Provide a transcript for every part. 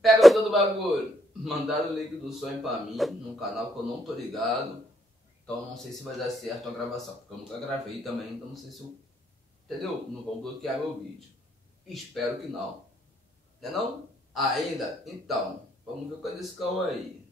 Pega o do bagulho. Mandaram o link do sonho pra mim, num canal que eu não tô ligado. Então não sei se vai dar certo a gravação, porque eu nunca gravei também, então não sei se eu. Entendeu? Não vão bloquear meu vídeo. Espero que não. Não é não? Ainda? Então, vamos ver qual é esse cão aí.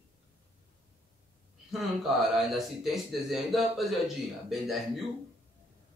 Hum, cara, ainda se tem esse desenho ainda, rapaziadinha? Bem 10 mil?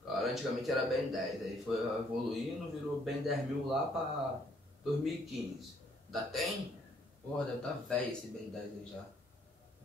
Cara, antigamente era bem 10, aí foi evoluindo, virou bem 10 mil lá pra 2015. Ainda tem? Porra, deve tá velho esse bem 10 aí já.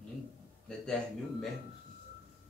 Nem é 10 mil mesmo, filho.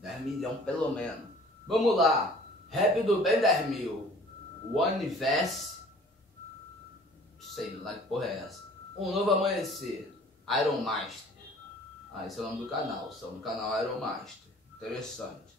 10 milhões pelo menos. Vamos lá. Rap do bem 10 mil. One Vest. Sei lá que porra é essa. Um novo amanhecer. Iron Master. Ah, esse é o nome do canal. São do canal Iron Master. Interessante.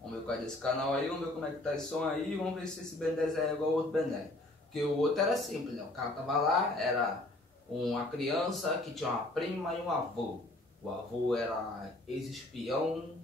Vamos ver qual é desse canal aí, vamos ver como é que tá esse som aí, vamos ver se esse Ben 10 é igual ao outro Ben 10. Porque o outro era simples, né? O cara tava lá, era uma criança que tinha uma prima e um avô. O avô era ex-espião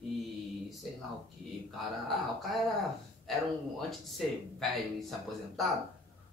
e sei lá o que. O cara, ah, o cara era, era um, antes de ser velho e se aposentado,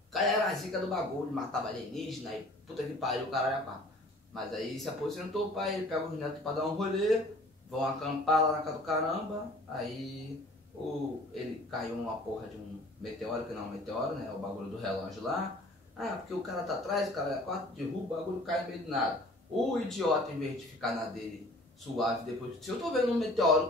o cara era a zica do bagulho, matava alienígena e puta que pariu, o cara era pá. Mas aí se aposentou, o pai, ele pega os netos pra dar um rolê, vão acampar lá na casa do caramba, aí o, ele caiu numa porra de um meteoro, que não é um meteoro, né? É o bagulho do relógio lá. Ah, porque o cara tá atrás, o cara é quatro, derruba, o bagulho cai no meio do nada. O idiota, em vez de ficar na dele suave depois. Se eu tô vendo um meteoro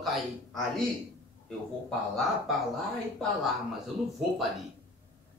cair ali, eu vou pra lá, pra lá e pra lá, mas eu não vou pra ali.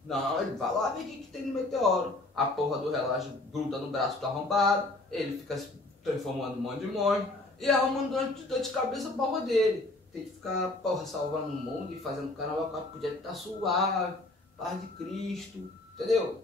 Não, ele vai lá ver o que, que tem no meteoro. A porra do relógio gruda no braço do arrombado, ele fica se transformando um monte de monstro e arrumando dor de cabeça a porra dele. Tem que ficar, porra, salvando o mundo e fazendo o canal, podia estar suave, paz de Cristo, entendeu?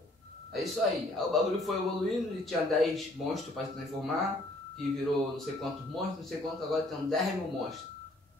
É isso aí. Aí o bagulho foi evoluindo e tinha 10 monstros para se transformar, que virou não sei quantos monstros, não sei quantos, agora tem 10 mil monstros.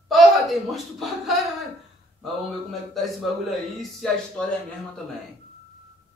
Porra, tem monstro pra caralho! Mas vamos ver como é que tá esse bagulho aí, se a história é a mesma também.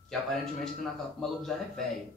Que aparentemente aqui na capa o maluco já é velho.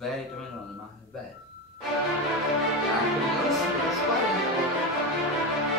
Velho também não, mas velho. A criança, uns 40.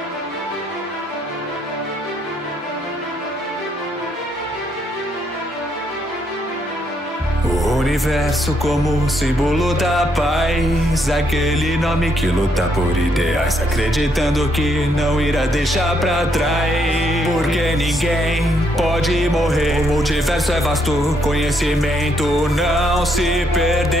Universo como símbolo da paz, aquele nome que luta por ideais, acreditando que não irá deixar pra trás. Porque ninguém pode morrer. O multiverso é vasto, conhecimento não se perdeu.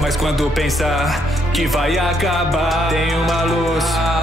Mas quando pensar que vai acabar, tem uma luz.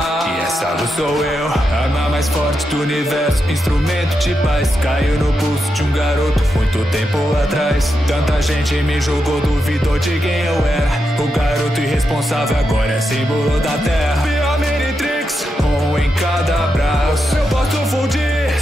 Luz sou eu, arma mais forte do universo, instrumento de paz. Caiu no pulso de um garoto muito tempo atrás. Tanta gente me julgou, duvidou de quem eu era. O garoto irresponsável agora é símbolo da terra. Biometrics, um em cada braço.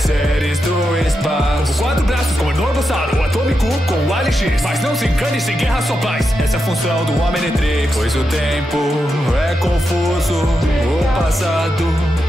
Seres do espaço. Quatro braços com o Normossauro, o atômico com o Alien X. Mas não se engane, sem guerra só paz. Essa é a função do Omnitrix. Pois o tempo é confuso, o passado,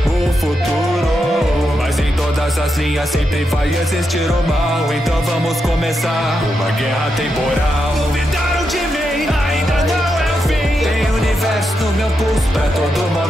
o futuro. Mas em todas as linhas sempre vai existir o mal. Então vamos começar uma guerra temporal. Duvidaram de mim, ainda não é o fim. Tem universo no meu pulso pra todo momento.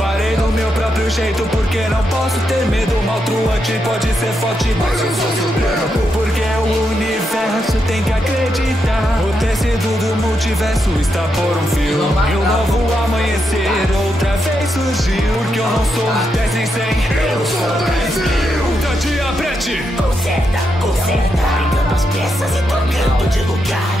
Jeito, porque não posso ter medo. Maltruante pode ser forte, mas eu sou supremo. Porque o universo tem que acreditar. O tecido do multiverso está por um fio. E um novo amanhecer outra vez surgiu. Porque eu não sou 10 nem 100, eu sou 10 mil. Ultra dia prete. Conserta, conserta, pegando as peças e trocando de lugar.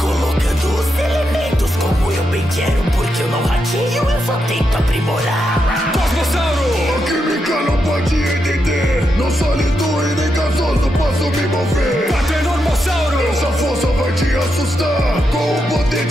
Colocando os elementos como eu bem quero, porque eu não hackeio, eu só tento aprimorar.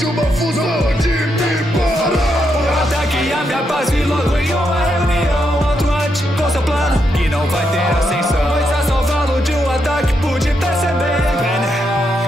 Uma fusão, pode me parar. Ataque abre a paz e logo em uma reunião Atuante com seu plano. Que não vai ter ascensão Mas a salvá-lo de um ataque pude perceber.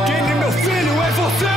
Quem meu filho é você.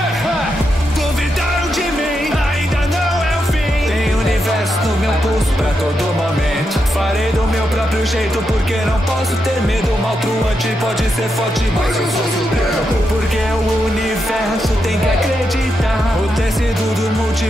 Duvidaram de mim, ainda não é o fim. Tem universo no meu pulso pra todo momento. Farei do meu próprio jeito porque não posso ter medo. O maltruante pode ser forte, mas eu sou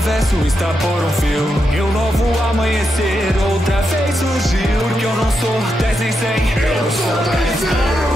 universo está por um fio. E um novo amanhecer outra vez surgiu. Porque eu não sou 10 nem 100 Eu não sou 10 nem 100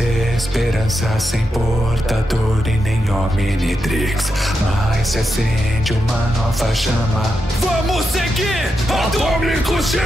ser esperança sem portador e nem Omnitrix. Mas se acende uma nova chama. Vamos seguir Atômico X!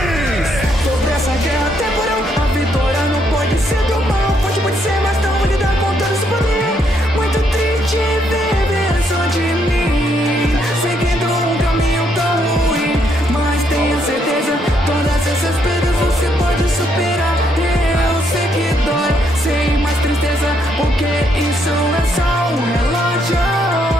Sobre essa guerra temporal, a vitória não pode ser do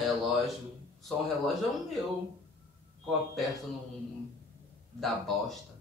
relógio. Só um relógio é o meu. Eu aperto num. da bosta.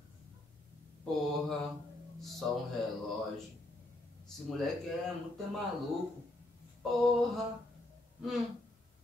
Porra, só um relógio. Esse moleque é muito maluco. Porra. Hum.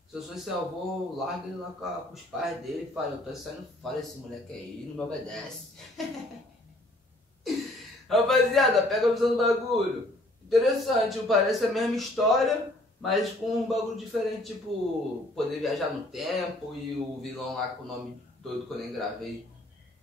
Se eu sou esse avô, larga ele lá com, com os pais dele e fala, eu tô saindo fora esse moleque aí, não me obedece. Rapaziada, pega a visão do bagulho. Interessante, parece a mesma história, mas com um bagulho diferente, tipo, poder viajar no tempo e o vilão lá com o nome doido que eu nem gravei,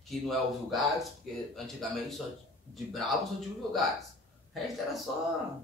que não é o Vilgax, porque antigamente só de brabo só tinha o Vilgax. O resto era só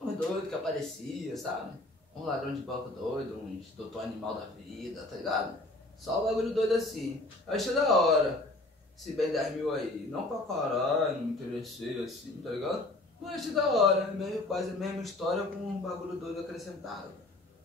uns doidos que aparecia, sabe? Um ladrão de banco doido, uns doutor animal da vida, tá ligado? Só o bagulho doido assim. Eu achei da hora esse Ben 10 mil aí. Não pra caralho, me interessei assim, tá ligado? Mas da hora, meio, quase a mesma história com um bagulho doido acrescentado.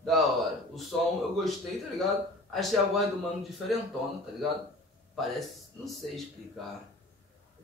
Da hora. O som eu gostei, tá ligado? Achei a voz do mano diferentona, tá ligado? Parece, não sei explicar.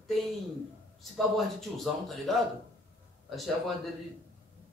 Tem, se pra voz de tiozão, tá ligado? Achei a voz dele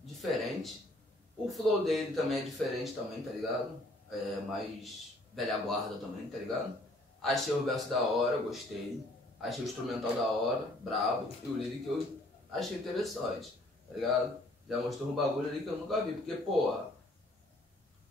diferente. O flow dele também é diferente também, tá ligado? É mais velha guarda também, tá ligado? Achei o verso da hora, gostei. Achei o instrumental da hora, brabo. E o lyric eu achei interessante, tá ligado? Já mostrou um bagulho ali que eu nunca vi. Porque, porra,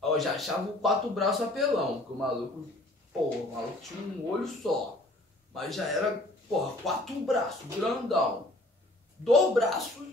eu já achava o quatro braços apelão. Porque o maluco, porra, o maluco tinha um olho só. Mas já era, porra, quatro braços, grandão. Dois braços,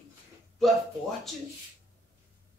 tu é forte,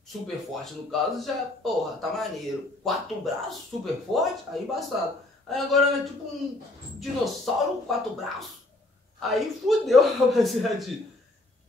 super forte no caso, já, porra, tá maneiro. Quatro braços, super forte, aí embaçado. Aí agora é tipo um dinossauro quatro braços. Aí fudeu, rapaziada.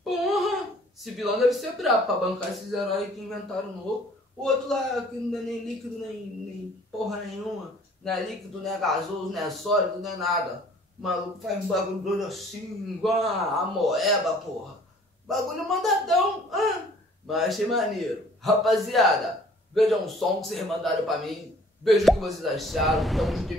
Porra, esse vilão deve ser brabo pra bancar esses heróis que inventaram novo. O outro lá, que não é nem líquido, nem, nem porra nenhuma. Não é líquido, não é gasoso, não é sólido, não é nada. O maluco faz um bagulho assim, igual a, moeba, porra. Bagulho mandadão, ah. Mas achei maneiro. Rapaziada, vejam o som que vocês mandaram pra mim. Veja o que vocês acharam. Tamo junto e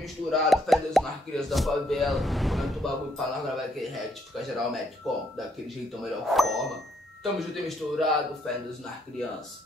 misturado. Fé nas crianças da favela. Comenta o bagulho pra nós gravar aquele react. Fica geral Metcom. Daquele jeito, melhor forma. Tamo junto e misturado. Fé nas crianças.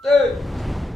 Tem.